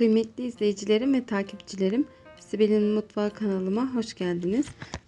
Kıymetli izleyicilerim ve takipçilerim, Sibel'in Mutfağı kanalıma hoş geldiniz.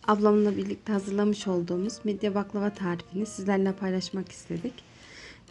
Ablamla birlikte hazırlamış olduğumuz midye baklava tarifini sizlerle paylaşmak istedik.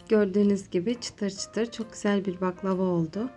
Gördüğünüz gibi çıtır çıtır çok güzel bir baklava oldu.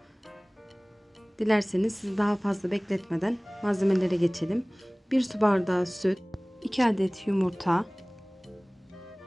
Dilerseniz sizi daha fazla bekletmeden malzemelere geçelim. 1 su bardağı süt, 2 adet yumurta,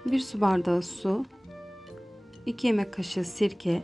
1 su bardağı su, 2 yemek kaşığı sirke,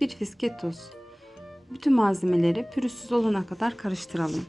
1 fiske tuz. Bütün malzemeleri pürüzsüz olana kadar karıştıralım.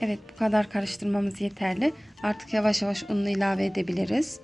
Evet bu kadar karıştırmamız yeterli. Artık yavaş yavaş ununu ilave edebiliriz.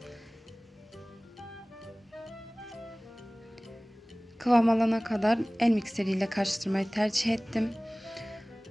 Kıvam alana kadar el mikseriyle karıştırmayı tercih ettim.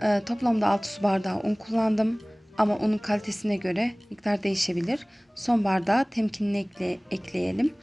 Ee, toplamda 6 su bardağı un kullandım. Ama unun kalitesine göre miktar değişebilir. Son bardağı temkinli ekle, ekleyelim.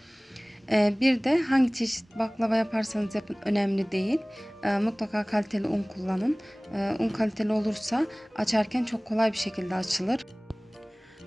Ee, bir de hangi çeşit baklava yaparsanız yapın önemli değil. Ee, mutlaka kaliteli un kullanın. Ee, un kaliteli olursa açarken çok kolay bir şekilde açılır.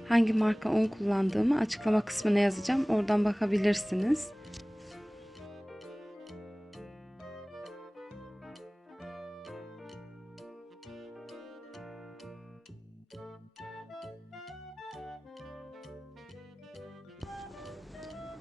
Hangi marka un kullandığımı açıklama kısmına yazacağım. Oradan bakabilirsiniz.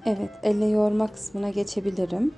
Evet, elle yoğurma kısmına geçebilirim.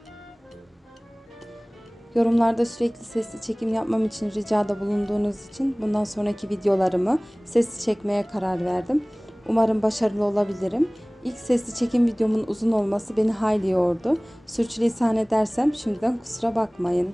Yorumlarda sürekli sesli çekim yapmam için ricada bulunduğunuz için bundan sonraki videolarımı sesli çekmeye karar verdim. Umarım başarılı olabilirim. İlk sesli çekim videomun uzun olması beni hayli yordu. Sürçülisan edersem şimdiden kusura bakmayın.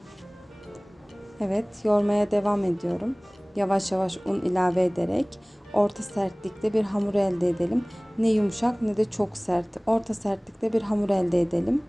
Evet, yoğurmaya devam ediyorum. Yavaş yavaş un ilave ederek orta sertlikte bir hamur elde edelim. Ne yumuşak ne de çok sert. Orta sertlikte bir hamur elde edelim.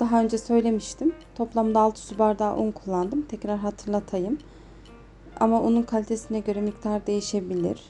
Daha önce söylemiştim. Toplamda 6 su bardağı un kullandım. Tekrar hatırlatayım. Ama unun kalitesine göre miktar değişebilir.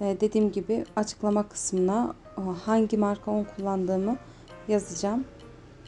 Ee, dediğim gibi açıklama kısmına hangi marka un kullandığımı yazacağım.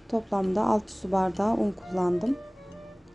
Toplamda 6 su bardağı un kullandım.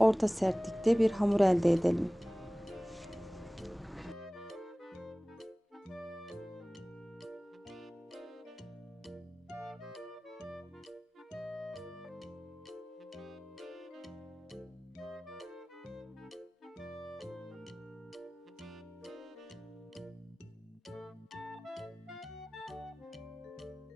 Orta sertlikte bir hamur elde edelim.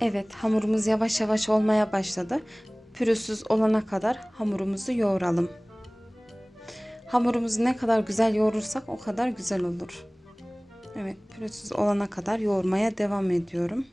Evet hamurumuz yavaş yavaş olmaya başladı. Pürüzsüz olana kadar hamurumuzu yoğuralım. Hamurumuzu ne kadar güzel yoğurursak o kadar güzel olur. Evet pürüzsüz olana kadar yoğurmaya devam ediyorum.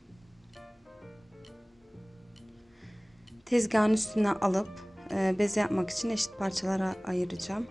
Tezgahın üstüne alıp e, beze yapmak için eşit parçalara ayıracağım.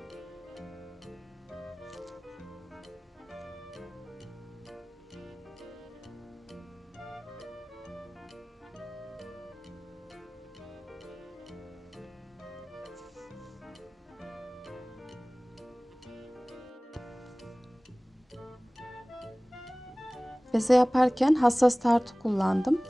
Beze yaparken hassas tartı kullandım.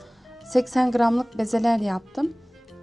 80 gramlık bezeler yaptım.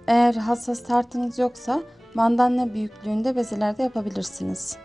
Eğer hassas tartınız yoksa mandalina büyüklüğünde bezeler de yapabilirsiniz.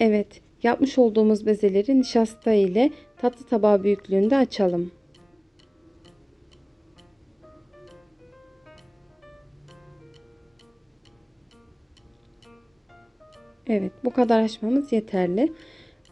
Evet, yapmış olduğumuz bezeleri nişasta ile tatlı tabağı büyüklüğünde açalım. Evet, bu kadar açmamız yeterli.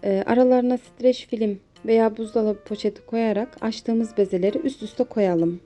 Ee, aralarına streç film veya buzdolabı poşeti koyarak açtığımız bezeleri üst üste koyalım.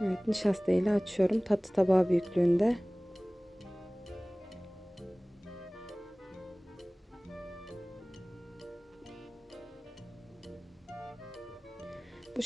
Evet, nişasta ile açıyorum tatlı tabağı büyüklüğünde.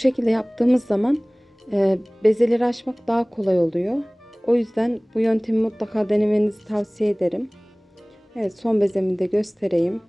Şekilde yaptığımız zaman e, bezeleri açmak daha kolay oluyor. O yüzden bu yöntemi mutlaka denemenizi tavsiye ederim. Evet son bezemi de göstereyim.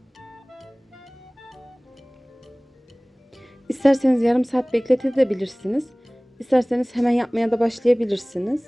İsterseniz yarım saat bekletebilirsiniz. İsterseniz hemen yapmaya da başlayabilirsiniz.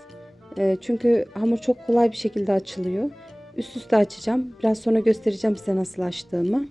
E, çünkü hamur çok kolay bir şekilde açılıyor. üst üste açacağım. Biraz sonra göstereceğim size nasıl açtığımı.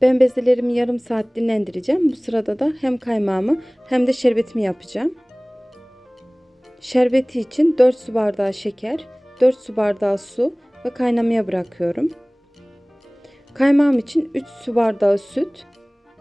Ben bezelerimi yarım saat dinlendireceğim. Bu sırada da hem kaymağımı hem de şerbetimi yapacağım. Şerbeti için 4 su bardağı şeker, 4 su bardağı su ve kaynamaya bırakıyorum. Kaymağım için 3 su bardağı süt,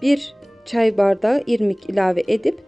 1 çay bardağı irmik ilave edip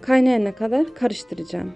kaynayana kadar karıştıracağım.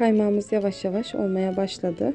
Kaymağımız yavaş yavaş olmaya başladı.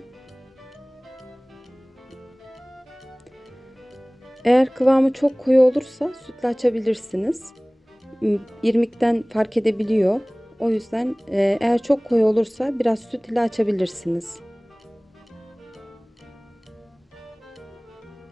Eğer kıvamı çok koyu olursa sütle açabilirsiniz. İrmikten fark edebiliyor. O yüzden e, eğer çok koyu olursa biraz süt ile açabilirsiniz.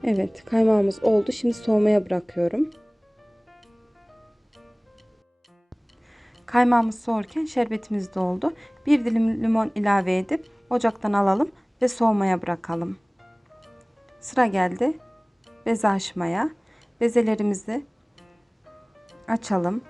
Evet kaymağımız oldu. Şimdi soğumaya bırakıyorum. Kaymağımız soğurken şerbetimiz de oldu. Bir dilim limon ilave edip ocaktan alalım ve soğumaya bırakalım. Sıra geldi beze açmaya. Bezelerimizi açalım.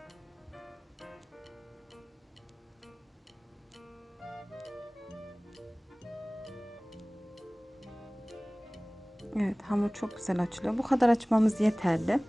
Evet hamur çok güzel açılıyor. Bu kadar açmamız yeterli.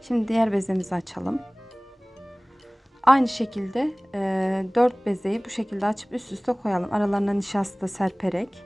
Şimdi diğer bezemizi açalım. Aynı şekilde e, 4 bezeyi bu şekilde açıp üst üste koyalım. Aralarına nişasta serperek.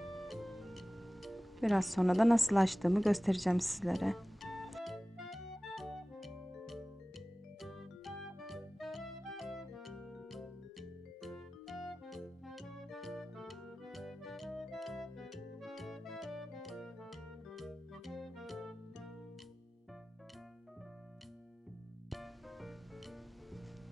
Biraz sonra da nasıl açtığımı göstereceğim sizlere.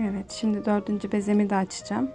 Evet şimdi dördüncü bezemi de açacağım.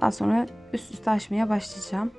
Daha sonra üst üste açmaya başlayacağım.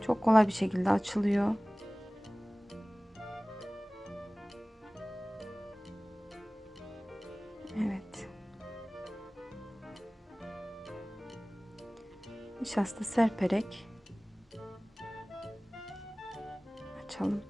Çok kolay bir şekilde açılıyor. Evet. Nişasta serperek açalım.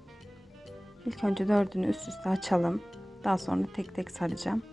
İlk önce dördünü üst üste açalım. Daha sonra tek tek saracağım.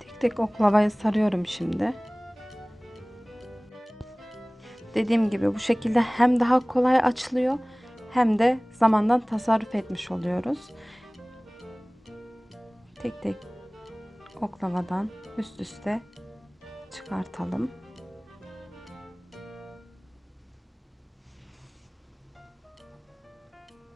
Tek tek oklavayı sarıyorum şimdi. Dediğim gibi bu şekilde hem daha kolay açılıyor hem de zamandan tasarruf etmiş oluyoruz. Tek tek oklavadan üst üste çıkartalım.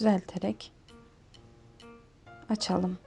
Düzelterek açalım.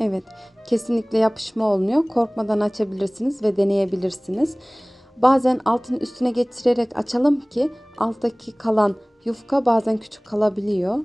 Evet, kesinlikle yapışma olmuyor. Korkmadan açabilirsiniz ve deneyebilirsiniz. Bazen altın üstüne getirerek açalım ki alttaki kalan yufka bazen küçük kalabiliyor.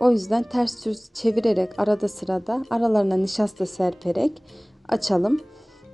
O yüzden ters düz çevirerek arada sırada aralarına nişasta serperek açalım.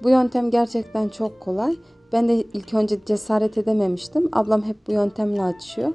Bu yöntem gerçekten çok kolay. Ben de ilk önce cesaret edememiştim. Ablam hep bu yöntemle açıyor.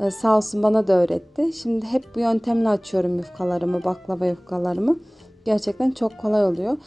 Ee, sağ olsun bana da öğretti. Şimdi hep bu yöntemle açıyorum yufkalarımı, baklava yufkalarımı. Gerçekten çok kolay oluyor.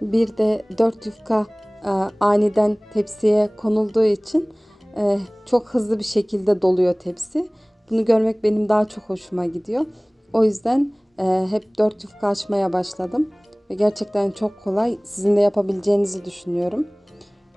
Bir de dört yufka e, aniden tepsiye konulduğu için e, çok hızlı bir şekilde doluyor tepsi. Bunu görmek benim daha çok hoşuma gidiyor. O yüzden e, hep dört yufka açmaya başladım. Ve gerçekten çok kolay. Sizin de yapabileceğinizi düşünüyorum.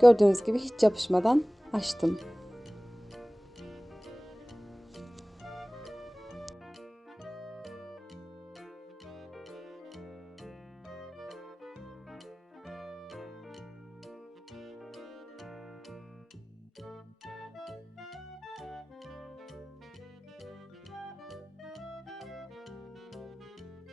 Gördüğünüz gibi hiç yapışmadan açtım.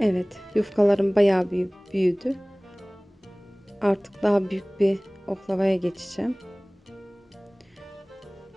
Evet, yufkalarım bayağı büyüdü. Artık daha büyük bir oklavaya geçeceğim.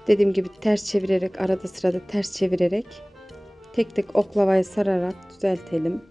Dediğim gibi ters çevirerek arada sırada ters çevirerek tek tek oklavayı sararak düzeltelim.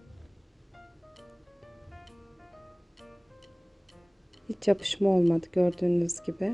Hiç yapışma olmadı gördüğünüz gibi.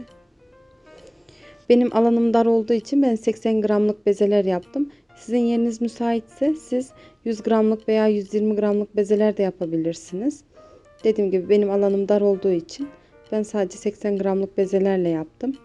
Benim alanım dar olduğu için ben 80 gramlık bezeler yaptım. Sizin yeriniz müsaitse siz 100 gramlık veya 120 gramlık bezeler de yapabilirsiniz. Dediğim gibi benim alanım dar olduğu için ben sadece 80 gramlık bezelerle yaptım.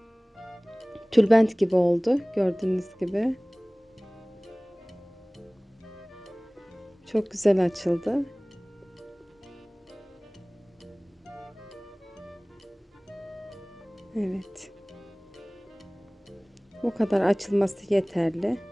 Tülbent gibi oldu gördüğünüz gibi. Çok güzel açıldı. Evet. Bu kadar açılması yeterli.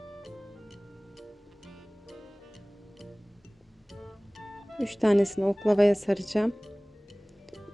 Üç tanesini oklavaya saracağım.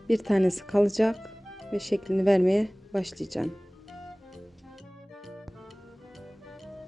Bir tanesi kalacak ve şeklini vermeye başlayacağım.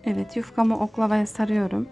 Evet yufkamı oklavaya sarıyorum.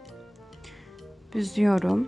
Büzüyorum.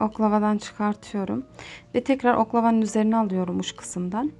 Oklavadan çıkartıyorum. Ve tekrar oklavanın üzerine alıyorum uç kısımdan.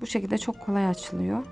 Bu şekilde çok kolay açılıyor.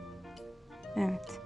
Evet.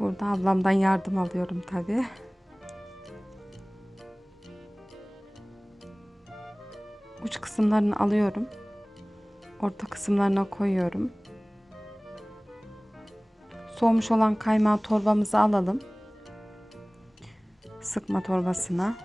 Burada ablamdan yardım alıyorum tabi. Uç kısımlarını alıyorum. Orta kısımlarına koyuyorum. Soğumuş olan kaymağı torbamıza alalım. Sıkma torbasına.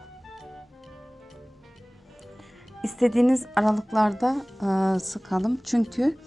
İstediğiniz aralıklarda e, sıkalım. Çünkü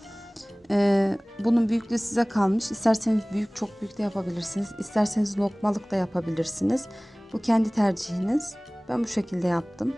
e, bunun büyüklüğü size kalmış. İsterseniz büyük çok büyük de yapabilirsiniz. İsterseniz lokmalık da yapabilirsiniz. Bu kendi tercihiniz. Ben bu şekilde yaptım.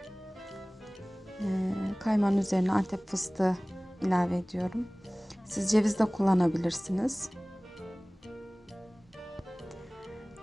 E, kaymağın üzerine antep fıstığı ilave ediyorum. Siz ceviz de kullanabilirsiniz.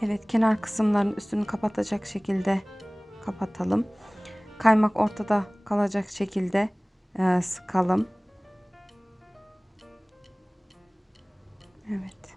Evet kenar kısımların üstünü kapatacak şekilde kapatalım. Kaymak ortada kalacak şekilde e, sıkalım. Evet.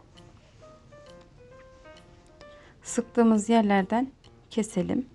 Sıktığımız yerlerden keselim.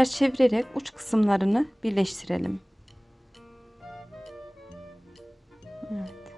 Ters çevirerek uç kısımlarını birleştirelim. Evet.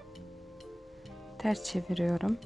Ters çeviriyorum.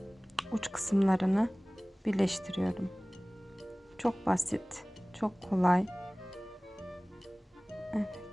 Uç kısımlarını birleştiriyorum. Çok basit, çok kolay. Evet.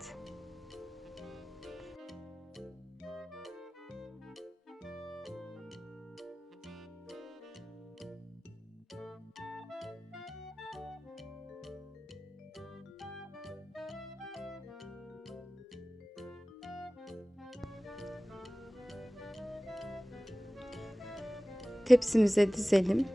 Tepsimize dizelim.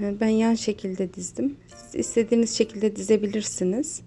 Ee, Ben yan şekilde dizdim. Siz istediğiniz şekilde dizebilirsiniz.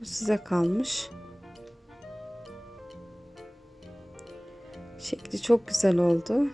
Bu size kalmış. Şekli çok güzel oldu.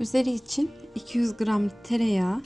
Üzeri için 200 gram tereyağı,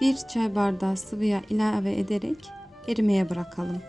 1 çay bardağı sıvı yağ ilave ederek erimeye bırakalım.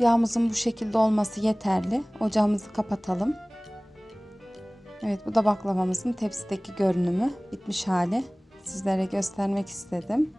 Yağımızın bu şekilde olması yeterli. Ocağımızı kapatalım. Evet bu da baklavamızın tepsideki görünümü bitmiş hali. Sizlere göstermek istedim.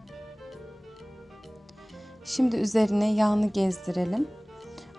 Şimdi üzerine yağını gezdirelim.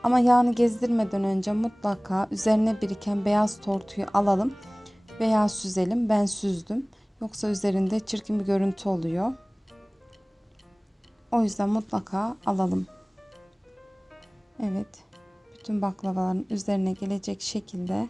Ama yağını gezdirmeden önce mutlaka üzerine biriken beyaz tortuyu alalım veya süzelim. Ben süzdüm. Yoksa üzerinde çirkin bir görüntü oluyor. O yüzden mutlaka alalım. Evet. Bütün baklavaların üzerine gelecek şekilde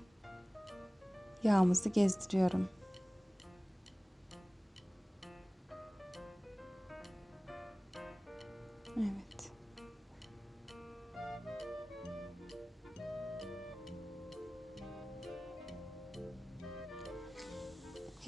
yağımızı gezdiriyorum.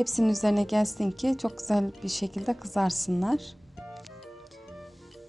Hepsinin üzerine gelsin ki çok güzel bir şekilde kızarsınlar.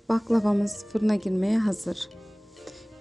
Baklavamız fırına girmeye hazır.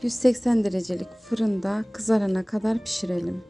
180 derecelik fırında kızarana kadar pişirelim.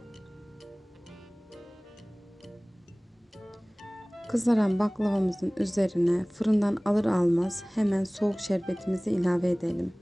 Kızaran baklavamızın üzerine fırından alır almaz hemen soğuk şerbetimizi ilave edelim.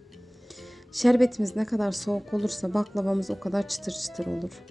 Şerbetimiz ne kadar soğuk olursa baklavamız o kadar çıtır çıtır olur.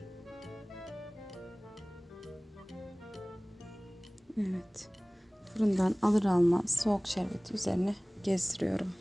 Evet. Fırından alır almaz soğuk şerbeti üzerine gezdiriyorum.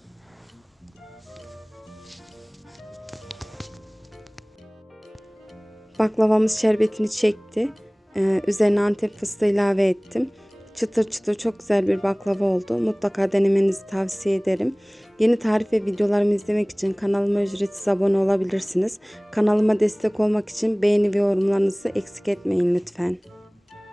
Baklavamız şerbetini çekti. Ee, üzerine antep fıstığı ilave ettim. Çıtır çıtır çok güzel bir baklava oldu. Mutlaka denemenizi tavsiye ederim. Yeni tarif ve videolarımı izlemek için kanalıma ücretsiz abone olabilirsiniz. Kanalıma destek olmak için beğeni ve yorumlarınızı eksik etmeyin lütfen.